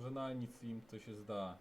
Że na nic im to się zda.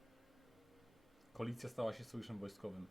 Koalicja stała się sojuszem wojskowym.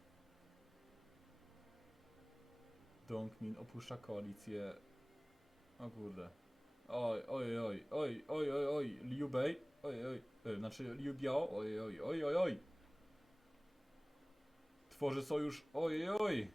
Dongmin opuszcza koalicję. O kurde. Oj, oj, oj, oj, oj, oj, oj, Liu Bei, oj, oj, e, znaczy Liu Biao, oj, oj, oj, oj, oj. Tworzy sojusz, oj, oj.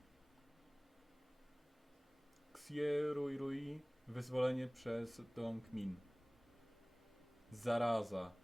Xie Rui Rui, wyzwolenie przez Dongmin. Zaraza.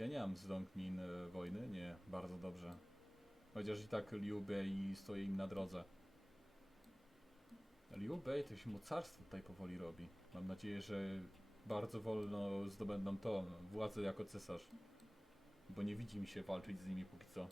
Ja nie mam z min e, wojny, nie, bardzo dobrze. Chociaż i tak Liu Bei stoi im na drodze. Liu Bei to się mocarstwo tutaj powoli robi. Mam nadzieję, że bardzo wolno zdobędą to, władzę jako cesarz. Bo nie widzi mi się walczyć z nimi póki co.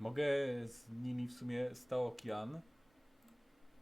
Mogę z nimi w sumie Staokian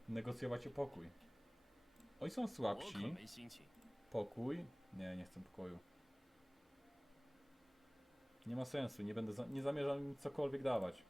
negocjować o pokój. Oni są słabsi. Pokój nie, nie chcę pokoju. Nie ma sensu, nie będę, za, nie zamierzam im cokolwiek dawać.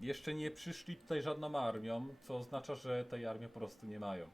Jeszcze nie przyszli tutaj żadną armią, co oznacza, że tej armii po prostu nie mają.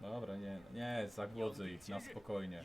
Dobra, nie, nie, zagłodzę ich na spokojnie.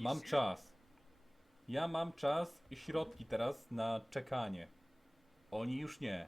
Mam czas. Ja mam czas i środki teraz na czekanie. Oni już nie.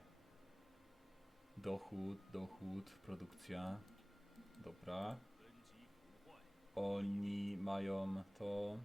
Dochód, dochód, produkcja. Dobra. Oni mają to.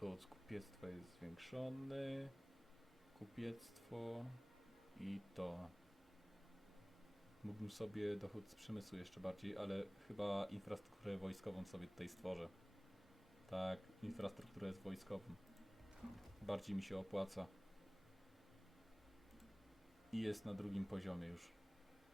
Dochód kupiectwa jest zwiększony. Kupiectwo i to. Mógłbym sobie dochód z przemysłu jeszcze bardziej, ale chyba infrastrukturę wojskową sobie tutaj stworzę. Tak, infrastrukturę jest wojskową. Bardziej mi się opłaca. I jest na drugim poziomie już.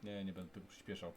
Nie, nie będę tego przyspieszał.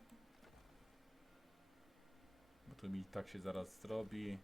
Bo to mi tak się zaraz zrobi.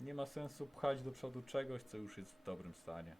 Nie ma sensu pchać do przodu czegoś, co już jest w dobrym stanie.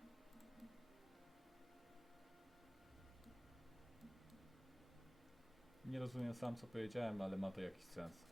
Nie rozumiem sam co powiedziałem, ale ma to jakiś sens.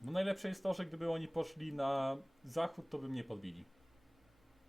No najlepsze jest to, że gdyby oni poszli na zachód, to by mnie podbili.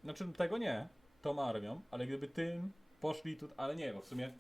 Znaczy tego nie, tą armią, ale gdyby tym poszli tu, ale nie, bo w sumie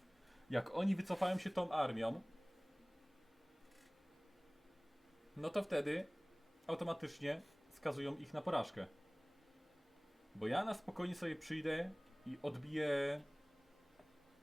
jak oni wycofają się tą armią, no to wtedy automatycznie skazują ich na porażkę. Bo ja na spokojnie sobie przyjdę i odbiję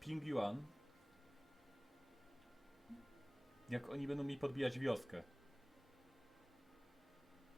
Ping Yuan. Jak oni będą mi podbijać wioskę.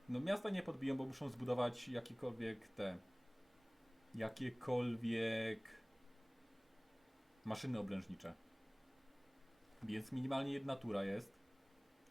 No miasta nie podbiją, bo muszą zbudować jakiekolwiek te... Jakiekolwiek... Maszyny oblężnicze. Więc minimalnie jedna tura jest.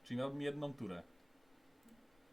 Czyli miałbym jedną turę.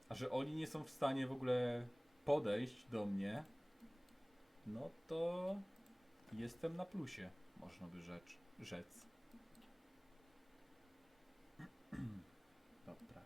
A że oni nie są w stanie w ogóle podejść do mnie, no to jestem na plusie, można by rzecz, rzec. Dobra.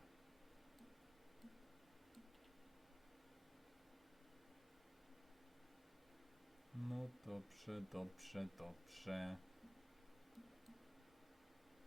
No dobrze, dobrze, dobrze.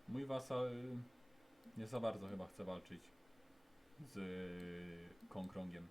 Mój wasal nie za bardzo chyba chce walczyć z Kongrongiem.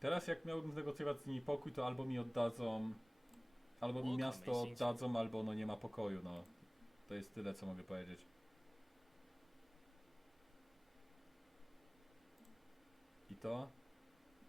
Teraz jak miałbym znegocjować z nimi pokój, to albo mi oddadzą, albo mi miasto oddadzą, albo no nie ma pokoju, no. To jest tyle, co mogę powiedzieć. I to?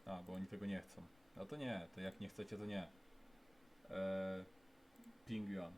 A, bo oni tego nie chcą. No to nie, to jak nie chcecie, to nie. Eee, Ping Yuan.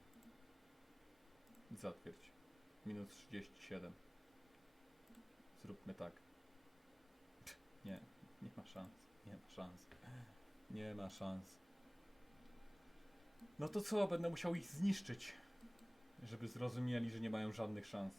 Zatwierdź. Minus 37. Zróbmy tak. Pff, Nie, nie ma szans. Nie ma szans. Nie ma szans. No to co, będę musiał ich zniszczyć. Żeby zrozumieli, że nie mają żadnych szans.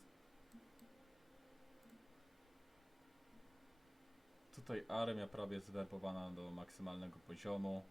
Tutaj armia prawie zwerbowana do maksymalnego poziomu.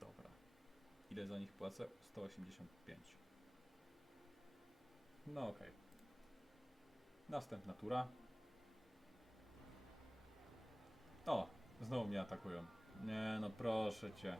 Dobra. Ile za nich płacę? 185. No okej. Następna tura. O, znowu mnie atakują. Nie, no proszę cię.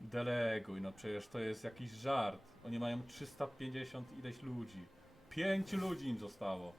Deleguj, no przecież to jest jakiś żart. Oni mają 350 ileś ludzi. 5 ludzi im zostało.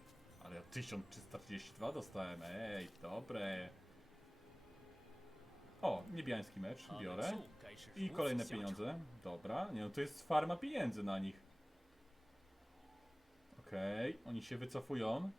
Ale ja 1332 dostałem, ej, dobre. O, niebiański mecz, biorę. I kolejne pieniądze, dobra. Nie no, to jest farma pieniędzy na nich. Okej, okay. oni się wycofują.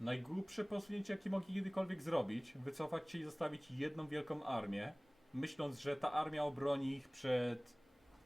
Najgłupsze posunięcie, jakie mogli kiedykolwiek zrobić, wycofać się i zostawić jedną wielką armię myśląc, że ta armia obroni ich przed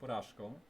porażką.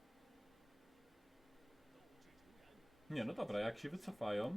Nie, no dobra, jak się wycofają,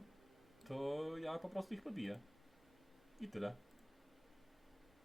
to ja po prostu ich pobiję. I tyle.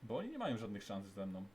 Bo oni nie mają żadnych szans ze mną.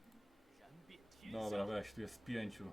Dobra, weź, tu jest pięciu.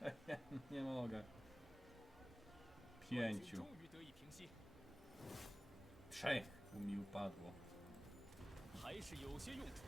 nie mogę. Pięciu. Trzech mi upadło.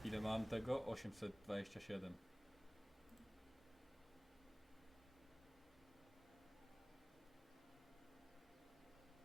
Ile mam tego? 827.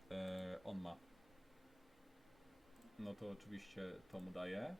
Eee, on ma. No to oczywiście to mu daję.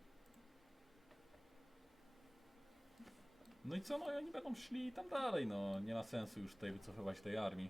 No i co, no i oni będą szli tam dalej, no. Nie ma sensu już tutaj wycofywać tej armii.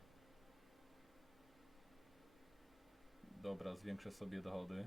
Dobra, zwiększę sobie dochody.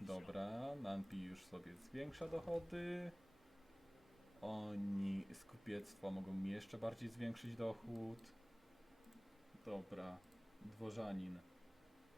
Dobra, Nanpi już sobie zwiększa dochody. Oni z kupiectwa mogą jeszcze bardziej zwiększyć dochód. Dobra, dworzanin.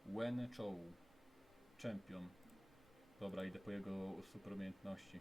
Wen Chou. Champion. Dobra, idę po jego super umiejętności.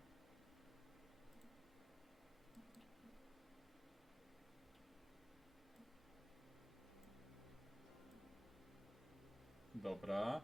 Dobra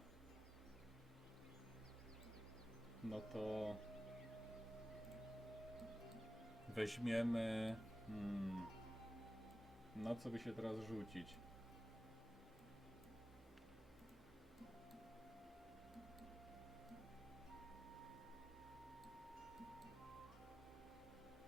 no to weźmiemy. Hmm, na co by się teraz rzucić?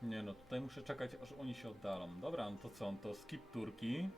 Nie no, tutaj muszę czekać aż oni się oddalą. Dobra, no to co, on to skip turki.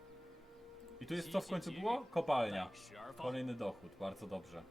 I tu jest co w końcu było? Kopalnia. Tak, Kolejny dochód, bardzo dobrze.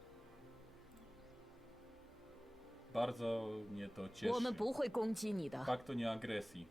Bardzo mnie to 我 cieszy. 们不会攻击你的。 Fakt to nie agresji.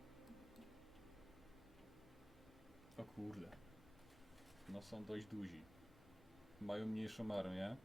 O kurde. No są dość duzi. Mają mniejszą armię.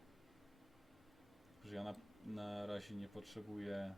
Że ja na, na razie nie potrzebuję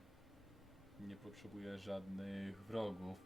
nie potrzebuję żadnych wrogów.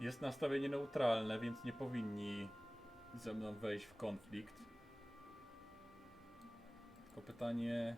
Jest nastawienie neutralne, więc nie powinni ze mną wejść w konflikt. Tylko pytanie,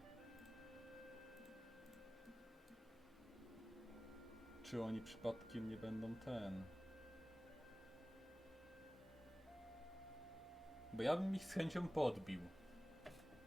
czy oni przypadkiem nie będą ten. Bo ja bym ich z chęcią podbił.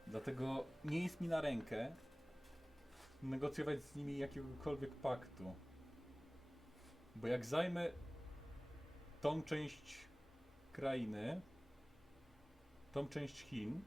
Dlatego nie jest mi na rękę negocjować z nimi jakiegokolwiek paktu. Bo jak zajmę tą część krainy, tą część Chin,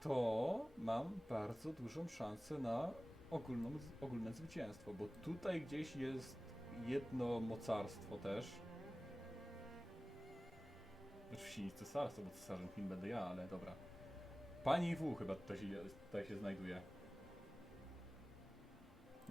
to mam bardzo dużą szansę na ogólną, ogólne zwycięstwo, bo tutaj gdzieś jest jedno mocarstwo też. Oczywiście nie cesarstwo, bo cesarzem Chin będę ja, ale dobra. Pani W chyba tutaj się, tutaj się znajduje.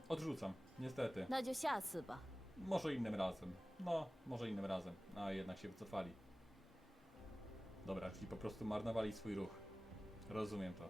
Odrzucam, niestety. 那就下次吧。 Może innym razem. No, może innym razem. A jednak się wycofali. Dobra, czyli po prostu marnowali swój ruch. Rozumiem to.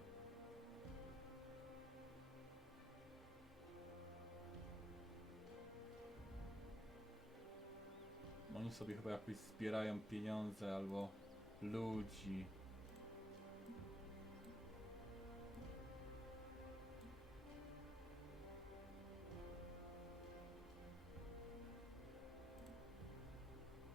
Oni sobie chyba jakoś zbierają pieniądze albo ludzi.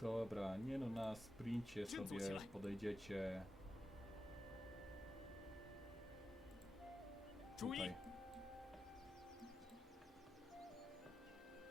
Dobra, nie no, na sprincie Czym sobie zucilaj? podejdziecie 注意 tutaj.，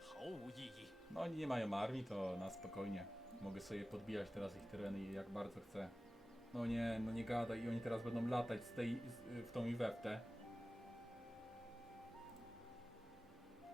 毫无意义。 No oni nie mają armii, to na spokojnie. Mogę sobie podbijać teraz ich tereny jak bardzo chcę. No nie, no nie gadaj i oni teraz będą latać z tej, z, w tą i we w.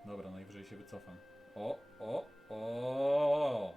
Dobra, najwyżej się wycofam. O, o, o.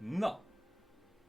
No.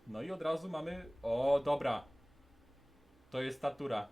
No i od razu mamy... O, dobra. To jest ta tura.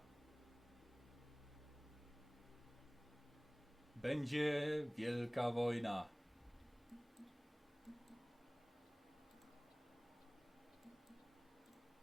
Będzie wielka wojna.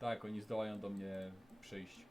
Tak, oni zdołają do mnie przyjść.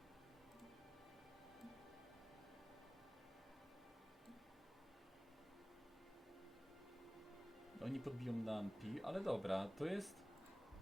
Oni podbiją Nampi, ale dobra, to jest.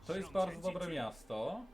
To jest bardzo dobre miasto.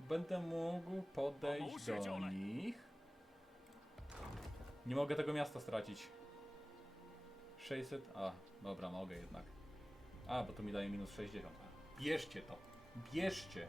Będę mógł podejść do nich. Nie mogę tego miasta stracić. 600. A, dobra, mogę jednak. A, bo to mi daje minus 60. Bierzcie to. Bierzcie.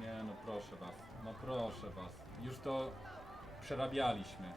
Nie no, proszę was. No proszę was. Już to przerabialiśmy.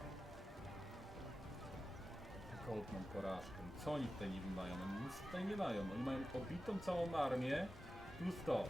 Kolpną porażkę. Co oni tutaj nie mają? Oni nic tutaj nie mają. Oni mają obitą całą armię plus to.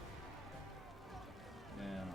Nie no.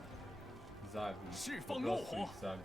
Zagół. Po prostu ich zagół.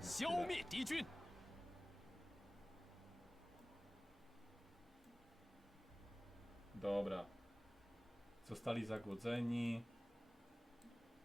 Zostali zagłodzeni.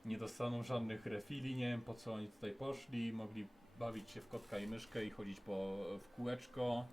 Nie dostaną żadnych refili. Nie wiem po co oni tutaj poszli. Mogli bawić się w kotka i myszkę i chodzić po, w kółeczko.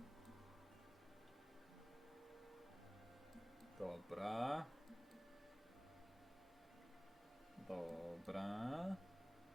Dobra. Dobra.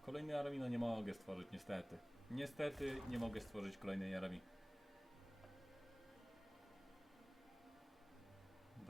Kolejnej armii no nie mogę stworzyć niestety. Niestety nie mogę stworzyć kolejnej armii.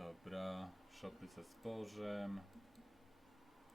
Dobra, szopy ze zbożem.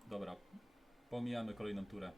Dobra, pomijamy kolejną turę.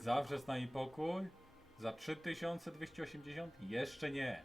Zawrzeć z nami pokój. Za 3280? Jeszcze nie.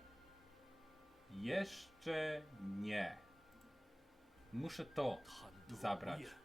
Jeszcze nie. Muszę to zabrać.